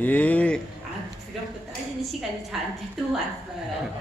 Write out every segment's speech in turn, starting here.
예. 아 두렵고 떨리는 시간이 저한테 또 왔어요.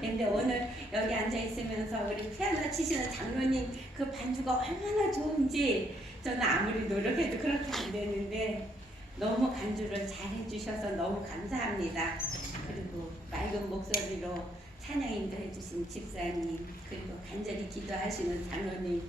근데 오늘 여기 앉아 있으면서 우리 피아노 치시는 장로님 그 반주가 얼마나 좋은지 저는 아무리 노력해도 그렇게 안 되는데 너무 간주를 잘 해주셔서 너무 감사합니다. 그리고 맑은 목소리로 찬양 인도 해주신 집사님 그리고 간절히 기도하시는 장로님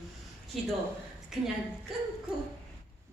기도 그냥 끊고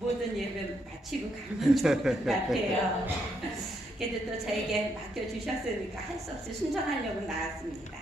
모든 예배 마치고 가면 좋을 것 같아요. 그래도 또 저에게 맡겨주셨으니까 할 수 없이 순종하려고 나왔습니다.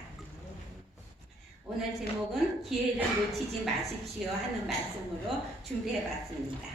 오늘 제목은 기회를 놓치지 마십시오 하는 말씀으로 준비해 봤습니다.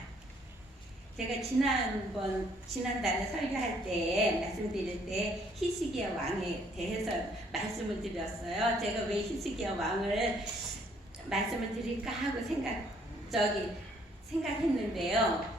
제가 지난번 지난달에 설교할 때 말씀드릴 때 히스기야 왕에 대해서 말씀을 드렸어요. 제가 왜 히스기야 왕을 말씀을 드릴까 하고 생각 저기 생각했는데요.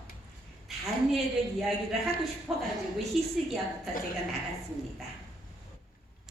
다니엘을 이야기를 하고 싶어가지고 히스기야부터 제가 나갔습니다.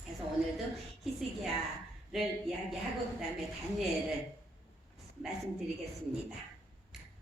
그래서 오늘도 히스기야를 이야기하고 그 다음에 다니엘을 말씀드리겠습니다.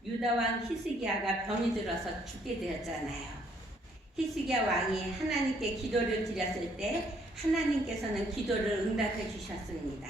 유다 왕 히스기야가 병이 들어서 죽게 되었잖아요. 히스기야 왕이 하나님께 기도를 드렸을 때 하나님께서는 기도를 응답해 주셨습니다.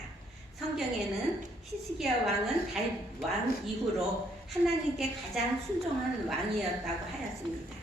성경에는 히스기야 왕은 다윗 왕 이후로 하나님께 가장 순종한 왕이었다고 하였습니다.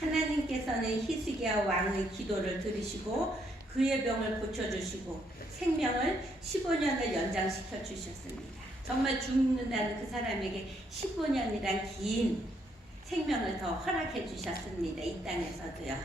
하나님께서는 히스기야 왕의 기도를 들으시고 그의 병을 고쳐주시고 생명을 15년을 연장시켜 주셨습니다. 정말 죽는다는 그 사람에게 15년이란 긴 생명을 더 허락해 주셨습니다. 이 땅에서도요.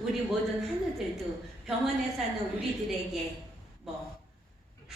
우리 모든 하느들도 병원에 사는 우리들에게 뭐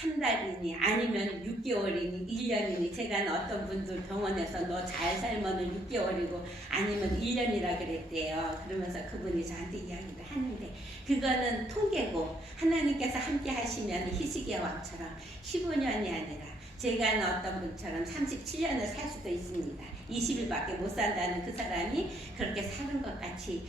한 달이니 아니면 6개월이니 1년이니 제가 어떤 분들 병원에서 너 잘 살면은 6개월이고 아니면 1년이라 그랬대요. 그러면서 그분이 저한테 이야기를 하는데 그거는 통계고 하나님께서 함께 하시면 희식의 왕처럼 15년이 아니라 제가 어떤 분처럼 37년을 살 수도 있습니다. 20일밖에 못 산다는 그 사람이 그렇게 사는 것 같이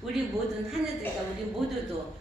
우리 모든 하느들과 우리 모두도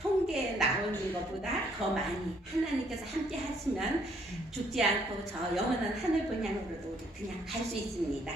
통계에 나오는 것보다 더 많이 하나님께서 함께 하시면 죽지 않고 저 영원한 하늘 분양으로도 그냥 갈 수 있습니다.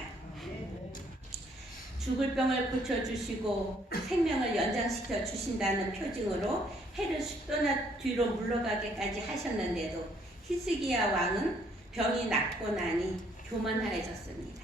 죽을 병을 고쳐주시고 생명을 연장시켜 주신다는 표징으로 해를 10도나 뒤로 물러가게까지 하셨는데도 히스기야 왕은 병이 낫고 나니 교만하여졌습니다.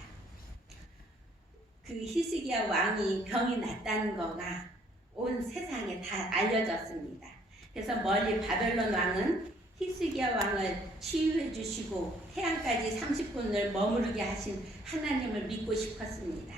그 히스기야 왕이 병이 낫다는 거가 온 세상에 다 알려졌습니다. 그래서 멀리 바벨론 왕은 히스기야 왕을 치유해 주시고 태양까지 30분을 머무르게 하신 하나님을 믿고 싶었습니다.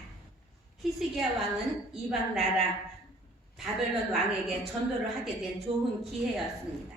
히스기야 왕은 이방 나라 바벨론 왕에게 전도를 하게 된 좋은 기회였습니다.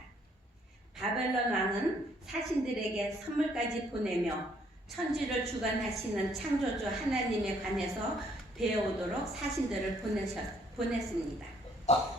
바벨론 왕은 사신들에게 선물까지 보내며 천지를 주관하시는 창조주 하나님에 관해서 배워오도록 사신들을 보내셨, 보냈습니다.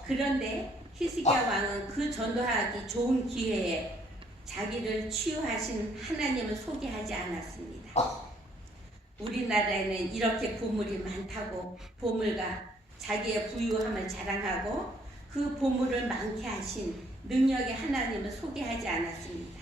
그런데 히스기야 왕은 그 전도하기 좋은 기회에 자기를 치유하신 하나님을 소개하지 않았습니다. 우리나라에는 이렇게 보물이 많다고 보물과 자기의 부유함을 자랑하고 그 보물을 많게 하신 능력의 하나님을 소개하지 않았습니다.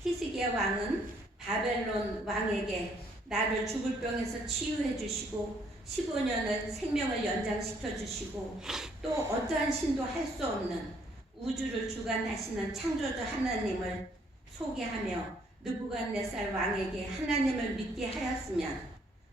히스기야 왕은 바벨론 왕에게 나를 죽을 병에서 치유해 주시고 15년을 생명을 연장시켜 주시고 또 어떠한 신도 할 수 없는 우주를 주관하시는 창조주 하나님을 소개하며 느부갓네살 왕에게 하나님을 믿게 하였으면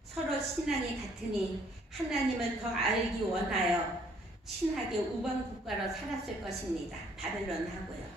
서로 신앙이 같으니 하나님을 더 알기 원하여 친하게 우방 국가로 살았을 것입니다. 바벨론하고요.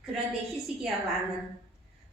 그런데 히스기야 왕은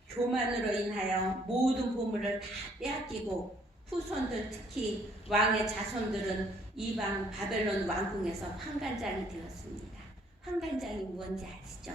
교만으로 인하여 모든 보물을 다 빼앗기고 후손들 특히 왕의 자손들은 이방 바벨론 왕궁에서 환관장이 되었습니다. 환관장이 뭔지 아시죠?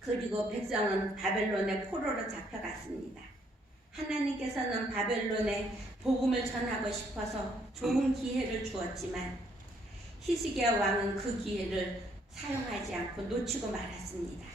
그리고 백성은 바벨론의 포로로 잡혀갔습니다. 하나님께서는 바벨론에 복음을 전하고 싶어서 좋은 기회를 주었지만 히스기야 왕은 그 기회를 사용하지 않고 놓치고 말았습니다.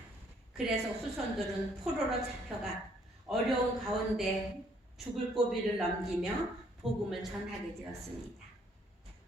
그래서 후손들은 포로로 잡혀가 어려운 가운데 죽을 고비를 넘기며 복음을 전하게 되었습니다.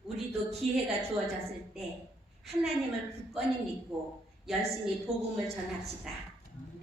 우리도 기회가 주어졌을 때 하나님을 굳건히 믿고 열심히 복음을 전합시다.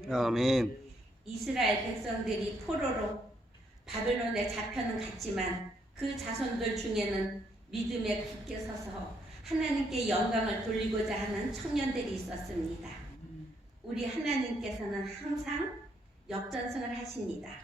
아멘. 이스라엘 백성들이 포로로 바벨론에 잡혀는 갔지만 그 자손들 중에는 믿음에 굳게 서서 하나님께 영광을 돌리고자 하는 청년들이 있었습니다. 우리 하나님께서는 항상 역전승을 하십니다.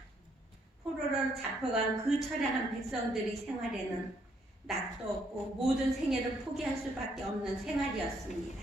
포로로 잡혀간 그 처량한 백성들의 생활에는 낙도 없고 모든 생애를 포기할 수밖에 없는 생활이었습니다.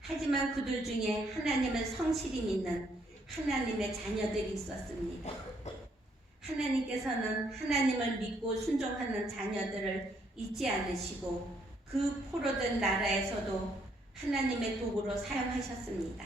하지만 그들 중에 하나님을 성실히 믿는 하나님의 자녀들이 있었습니다. 하나님께서는 하나님을 믿고 순종하는 자녀들을 잊지 않으시고 그 포로된 나라에서도 하나님의 도구로 사용하셨습니다.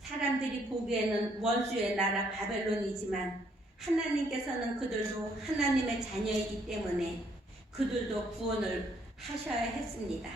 사람들이 보기에는 원수의 나라 바벨론이지만 하나님께서는 그들도 하나님의 자녀이기 때문에 그들도 구원을 하셔야 했습니다.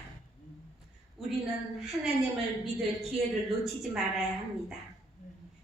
우리는 하나님을 믿을 기회를 놓치지 말아야 합니다.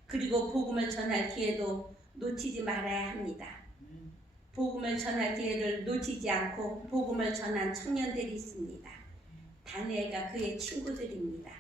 그리고 복음을 전할 기회도 놓치지 말아야 합니다. 복음을 전할 기회를 놓치지 않고 복음을 전한 청년들이 있습니다. 다니엘과 그의 친구들입니다.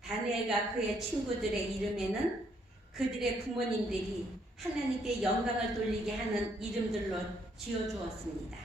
다니엘과 그의 친구들의 이름에는 그들의 부모님들이 하나님께 영광을 돌리게 하는 이름들로 지어주었습니다.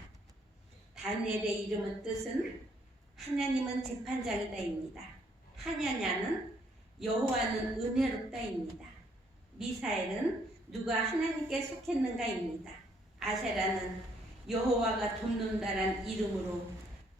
다니엘의 이름은 뜻은 하나님은 재판장이다입니다. 하냐냐는 여호와는 은혜롭다입니다. 미사엘은 누가 하나님께 속했는가입니다. 아세라는 여호와가 돕는다란 이름으로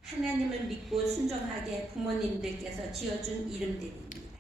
하나님을 믿고 순종하게 부모님들께서 지어준 이름들입니다.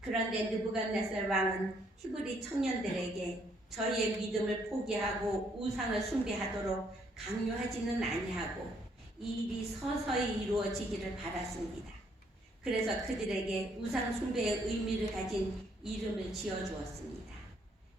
그런데 느부갓네살 왕은 히브리 청년들에게 저희의 믿음을 포기하고 우상을 숭배하도록 강요하지는 아니하고 이 일이 서서히 이루어지기를 바랐습니다. 그래서 그들에게 우상 숭배의 의미를 가진 이름을 지어 주었습니다.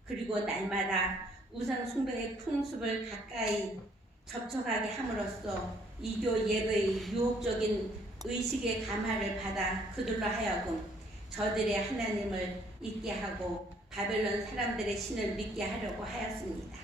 그리고 날마다 우상 숭배의 풍습을 가까이 접촉하게 함으로써 이교 예배의 유혹적인 의식의 감화를 받아 그들로 하여금 저들의 하나님을 잊게 하고 바벨론 사람들의 신을 믿게 하려고 하였습니다.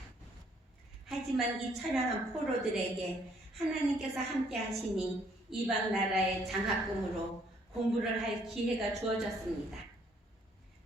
하지만 이 처량한 포로들에게 하나님께서 함께 하시니 이방 나라의 장학금으로 공부를 할 기회가 주어졌습니다.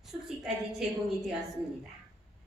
숙식까지 제공이 되었습니다.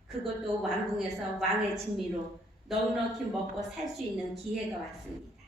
그것도 왕궁에서 왕의 진미로 넉넉히 먹고 살 수 있는 기회가 왔습니다.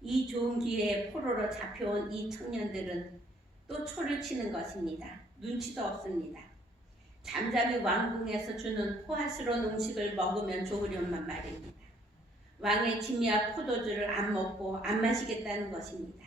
이 좋은 기회에 포로로 잡혀온 이 청년들은 또 초를 치는 것입니다. 눈치도 없습니다. 잠잠히 왕궁에서 주는 포화스러운 음식을 먹으면 좋으련만 말입니다. 왕의 진미와 포도주를 안 먹고 안 마시겠다는 것입니다.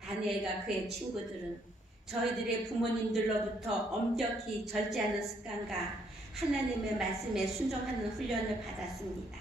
다니엘과 그의 친구들은 저희들의 부모님들로부터 엄격히 절제하는 습관과 하나님의 말씀에 순종하는 훈련을 받았습니다.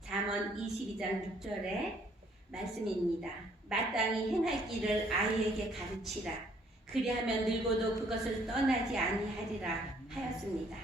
잠언 22장 6절에 말씀입니다. 마땅히 행할 길을 아이에게 가르치라. 그리하면 늙어도 그것을 떠나지 아니하리라 하였습니다.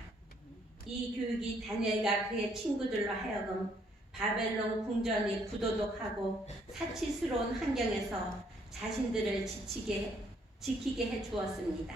이 교육이 다니엘과 그의 친구들로 하여금 바벨론 궁전이 부도덕하고 사치스러운 환경에서 자신들을 지치게, 지키게 해 주었습니다.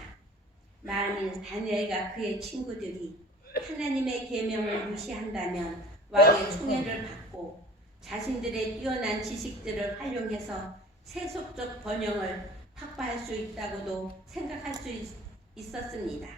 만일 다니엘과 그의 친구들이 하나님의 계명을 무시한다면 왕의 총애를 받고 자신들의 뛰어난 지식들을 활용해서 세속적 번영을 확보할 수 있다고도 생각할 수 있, 있었습니다.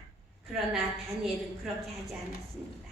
그러나 다니엘은 그렇게 하지 않았습니다.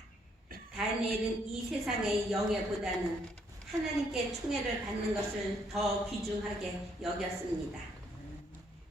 다니엘은 이 세상의 영예보다는 하나님께 총애를 받는 것을 더 귀중하게 여겼습니다.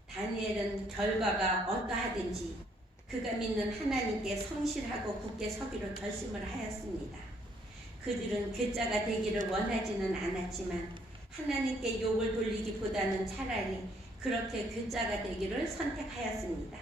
다니엘은 결과가 어떠하든지 그가 믿는 하나님께 성실하고 굳게 서기로 결심을 하였습니다. 그들은 괴짜가 되기를 원하지는 않았지만 하나님께 욕을 돌리기보다는 차라리 그렇게 괴짜가 되기를 선택하였습니다.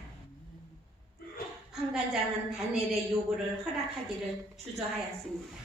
황관장은 다니엘의 요구를 허락하기를 주저하였습니다.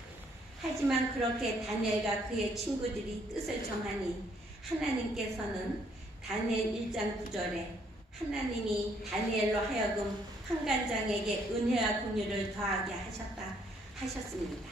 하지만 그렇게 다니엘과 그의 친구들이 뜻을 정하니 하나님께서는 다니엘 1장 9절에 하나님이 다니엘로 하여금 황관장에게 은혜와 긍휼을 더하게 하셨다 하셨습니다.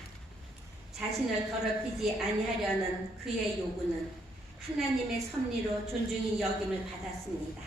자신을 더럽히지 아니하려는 그의 요구는 하나님의 섭리로 존중이 여김을 받았습니다.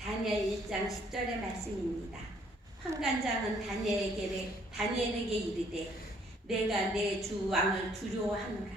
다니엘 1장 10절의 말씀입니다. 황관장은 다니엘에게, 다니엘에게 이르되 내가 내 주 왕을 두려워하노라.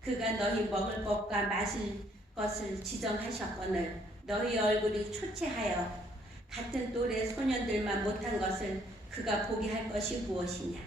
그가 너희 먹을 것과 마실 것을 지정하셨거늘 너희 얼굴이 초췌하여 같은 또래 소년들만 못한 것을 그가 보게 할 것이 무엇이냐.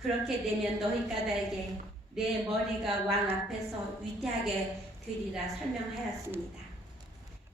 그렇게 되면 너희 까닭에 내 머리가 왕 앞에서 위태하게 되리라 설명하였습니다.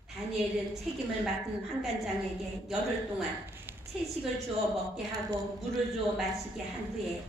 다니엘은 책임을 맡은 환관장에게 열흘 동안 채식을 주어 먹게 하고 물을 주어 마시게 한 후에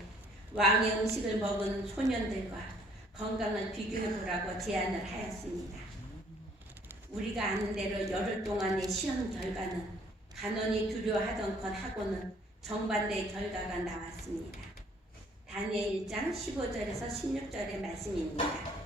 왕의 음식을 먹은 소년들과 건강을 비교해 보라고 제안을 하였습니다. 우리가 아는 대로 열흘 동안의 시험 결과는 간언이 두려워하던 것하고는 정반대의 결과가 나왔습니다. 다니엘 1장 15절에서 16절의 말씀입니다.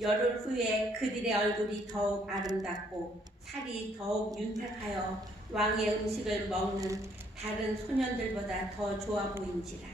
열흘 후에 그들의 얼굴이 더욱 아름답고 살이 더욱 윤택하여 왕의 음식을 먹는 다른 소년들보다 더 좋아 보인지라.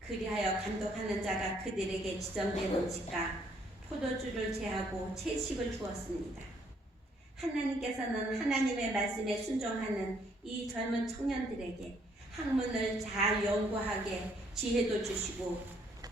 그리하여 감독하는 자가 그들에게 지정된 음식과 포도주를 제하고 채식을 주었습니다. 하나님께서는 하나님의 말씀에 순종하는 이 젊은 청년들에게 학문을 잘 연구하게 지혜도 주시고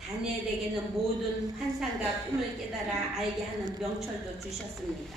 다니엘에게는 모든 환상과 꿈을 깨달아 알게 하는 명철도 주셨습니다.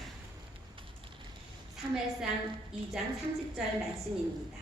3회상 2장 30절 말씀입니다.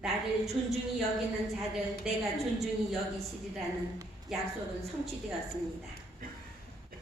나를 존중히 여기는 자를 내가 존중히 여기시리라는 약속은 성취되었습니다.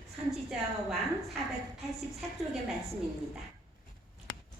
선지자 왕 484쪽의 말씀입니다.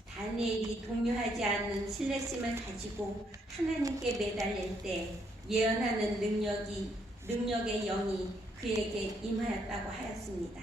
다니엘이 동요하지 않는 신뢰심을 가지고 하나님께 매달릴 때 예언하는 능력이 능력의 영이 그에게 임하였다고 하였습니다.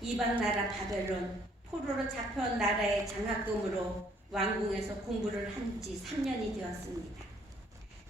이방 나라 바벨론 포로로 잡혀온 나라의 장학금으로 왕궁에서 공부를 한 지 3년이 되었습니다.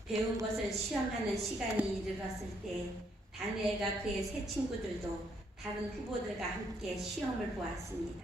배운 것을 시험하는 시간이 이르렀을 때 다니엘과 그의 세 친구들도 다른 후보들과 함께 시험을 보았습니다.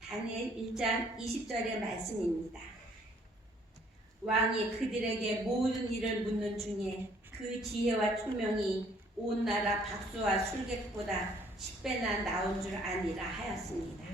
다니엘 1장 20절의 말씀입니다. 왕이 그들에게 모든 일을 묻는 중에 그 지혜와 총명이 온 나라 박수와 술객보다 10배나 나온 줄 아니라 하였습니다.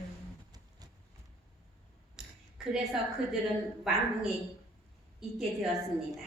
그래서 그들은 왕궁에 있게 되었습니다.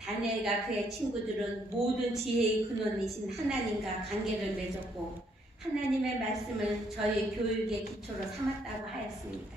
다니엘과 그의 친구들은 모든 지혜의 근원이신 하나님과 관계를 맺었고 하나님의 말씀을 저희 교육의 기초로 삼았다고 하였습니다.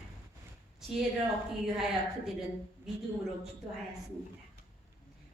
지혜를 얻기 위하여 그들은 믿음으로 기도하였습니다.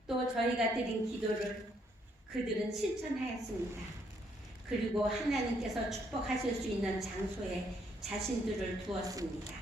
또 저희가 드린 기도를 그들은 실천하였습니다. 그리고 하나님께서 축복하실 수 있는 장소에 자신들을 두었습니다.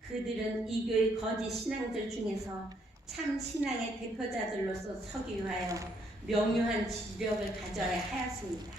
그들은 이교의 거짓 신앙들 중에서 참 신앙의 대표자들로서 서기 위하여 명료한 지력을 가져야 하였습니다.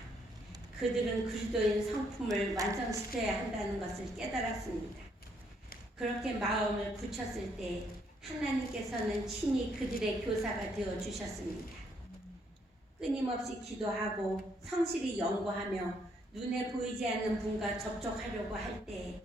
그들은 그리스도인 성품을 완성시켜야 한다는 것을 깨달았습니다. 그렇게 마음을 굳혔을 때 하나님께서는 친히 그들의 교사가 되어 주셨습니다. 끊임없이 기도하고 성실히 연구하며 눈에 보이지 않는 분과 접촉하려고 할 때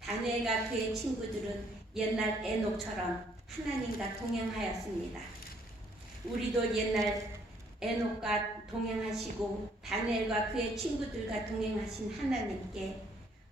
다니엘과 그의 친구들은 옛날 에녹처럼 하나님과 동행하였습니다. 우리도 옛날 에녹과 동행하시고 다니엘과 그의 친구들과 동행하신 하나님께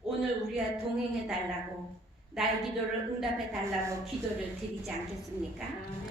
오늘 우리와 동행해 달라고 나의 기도를 응답해 달라고 기도를 드리지 않겠습니까?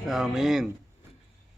아멘.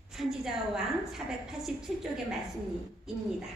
선지자 왕 487쪽의 말씀입니다.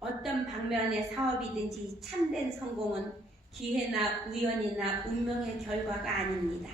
어떤 방면의 사업이든지 참된 성공은 기회나 우연이나 운명의 결과가 아닙니다.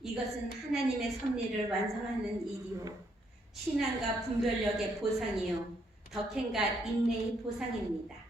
이것은 하나님의 섭리를 완성하는 일이요. 신앙과 분별력의 보상이요. 덕행과 인내의 보상입니다.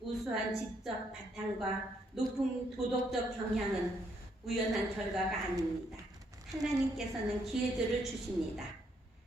우수한 지적 바탕과 높은 도덕적 경향은 우연한 결과가 아닙니다. 하나님께서는 기회들을 주십니다.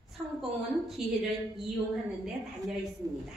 성공은 기회를 이용하는 데 달려 있습니다.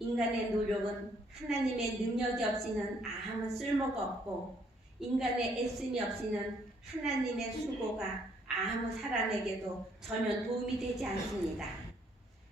인간의 노력은 하나님의 능력이 없이는 아무 쓸모가 없고 인간의 애씀이 없이는 하나님의 수고가 아무 사람에게도 전혀 도움이 되지 않습니다.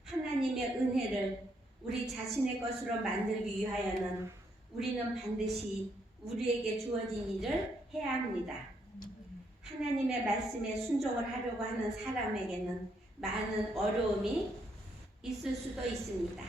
하나님의 은혜를 우리 자신의 것으로 만들기 위하여는 우리는 반드시 우리에게 주어진 일을 해야 합니다. 하나님의 말씀에 순종을 하려고 하는 사람에게는 많은 어려움이 있을 수도 있습니다.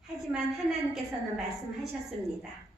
하지만 하나님께서는 말씀하셨습니다.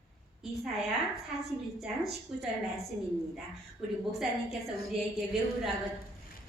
이사야 41장 19절 말씀입니다. 우리 목사님께서 우리에게 외우라고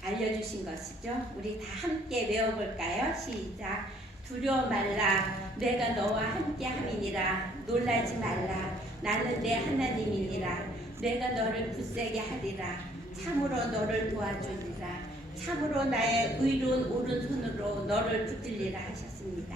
알려주신 것이죠. 우리 다 함께 외워볼까요? 시작. 두려워 말라. 내가 너와 함께 함이니라. 놀라지 말라. 나는 내 하나님이니라. 내가 너를 굳세게 하리라. 참으로 너를 도와주리라. 참으로 나의 의로운 오른손으로 너를 붙들리라 하셨습니다.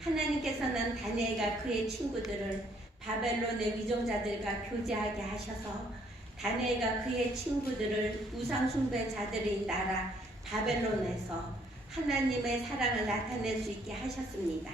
하나님께서는 다니엘과 그의 친구들을 바벨론의 위정자들과 교제하게 하셔서 다니엘과 그의 친구들을 우상숭배자들의 나라 바벨론에서 하나님의 사랑을 나타낼 수 있게 하셨습니다.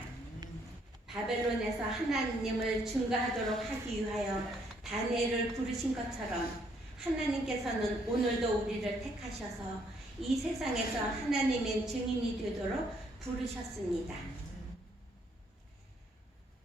바벨론에서 하나님을 증거하도록 하기 위하여 다니엘을 부르신 것처럼 하나님께서는 오늘도 우리를 택하셔서 이 세상에서 하나님의 증인이 되도록 부르셨습니다.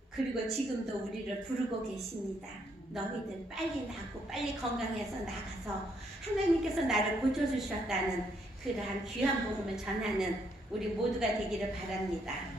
그리고 지금도 우리를 부르고 계십니다. 너희들 빨리 낫고 빨리 건강해서 나가서 하나님께서 나를 고쳐주셨다는 그러한 귀한 복음을 전하는 우리 모두가 되기를 바랍니다.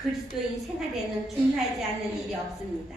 그리스도인 생활에는 중요하지 않은 일이 없습니다.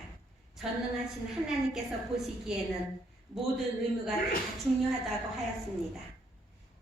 전능하신 하나님께서 보시기에는 모든 의무가 다 중요하다고 하였습니다.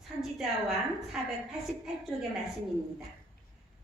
선지자 왕 488쪽의 말씀입니다.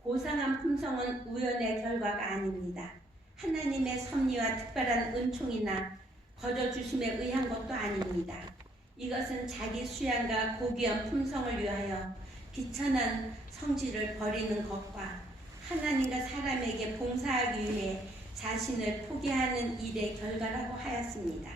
고상한 품성은 우연의 결과가 아닙니다. 하나님의 섭리와 특별한 은총이나 거저 주심에 의한 것도 아닙니다. 이것은 자기 수양과 고귀한 품성을 위하여 비천한 성질을 버리는 것과 하나님과 사람에게 봉사하기 위해 자신을 포기하는 일의 결과라고 하였습니다.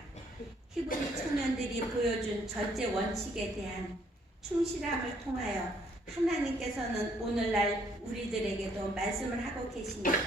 히브리 청년들이 보여준 전제 원칙에 대한 충실함을 통하여 하나님께서는 오늘날 우리들에게도 말씀을 하고 계십니다.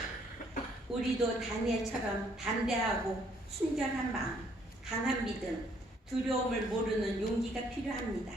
우리도 다니엘처럼 담대하고 순결한 마음, 강한 믿음, 두려움을 모르는 용기가 필요합니다.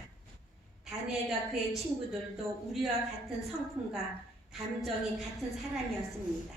다니엘과 그의 친구들도 우리와 같은 성품과 감정이 같은 사람이었습니다.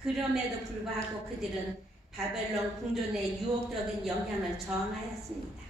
그럼에도 불구하고 그들은 바벨론 궁전의 유혹적인 영향을 저항하였습니다.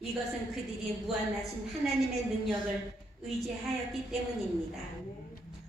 이것은 그들이 무한하신 하나님의 능력을 의지하였기 때문입니다.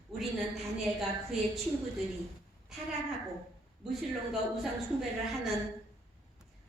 우리는 다니엘과 그의 친구들이 타락하고 무신론과 우상 숭배를 하는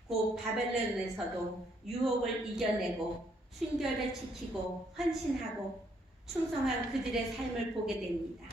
고 바벨론에서도 유혹을 이겨내고 순결을 지키고 헌신하고 충성한 그들의 삶을 보게 됩니다.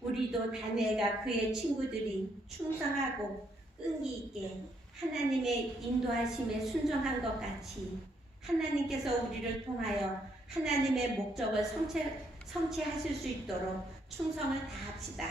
우리도 다니엘과 그의 친구들이 충성하고 끈기 있게 하나님의 인도하심에 순종한 것 같이 하나님께서 우리를 통하여 하나님의 목적을 성취, 성취하실 수 있도록 충성을 다합시다.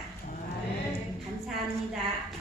감사합니다.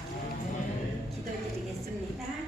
기도드리겠습니다.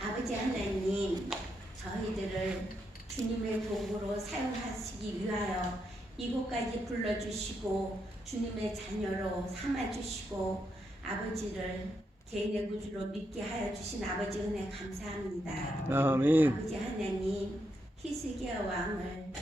아버지 하나님, 저희들을 주님의 도구로 사용하시기 위하여 이곳까지 불러주시고 주님의 자녀로 삼아주시고 아버지를 개인의 구주로 믿게 하여 주신 아버지 은혜 감사합니다. 아멘. 아버지 하나님 히스기야 왕을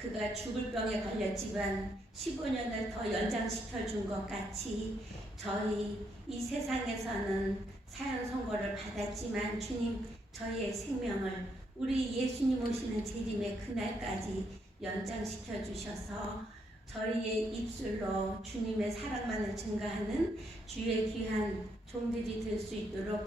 그가 죽을 병에 걸렸지만 15년을 더 연장시켜 준 것 같이 저희 이 세상에서는 사형 선고를 받았지만 주님 저희의 생명을 우리 예수님 오시는 재림의 그날까지 연장시켜 주셔서 저희의 입술로 주님의 사랑만을 증가하는 주의 귀한 종들이 될 수 있도록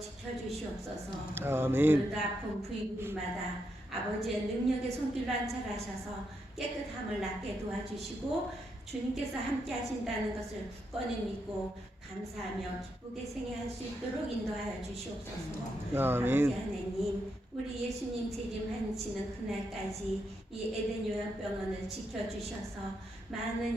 지켜주시옵소서. 아멘. 아픈 부위부위마다 아버지의 능력의 손길로 안찰하셔서 깨끗함을 낳게 도와주시고 주님께서 함께 하신다는 것을 굳건히 믿고 감사하며 기쁘게 생애할 수 있도록 인도하여 주시옵소서. 아버지 아멘. 하나님, 우리 예수님 재림하시는 그날까지 이 에덴 요양병원을 지켜주셔서 많은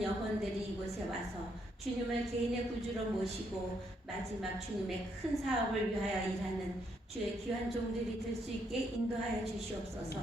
영혼들이 이곳에 와서 주님을 개인의 구주로 모시고 마지막 주님의 큰 사업을 위하여 일하는 주의 귀한 종들이 될 수 있게 인도하여 주시옵소서.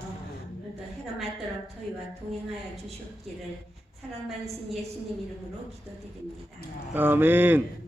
오늘도 해가 맞도록 저희와 동행하여 주시옵기를 사랑 많으신 예수님 이름으로 기도드립니다. 아멘.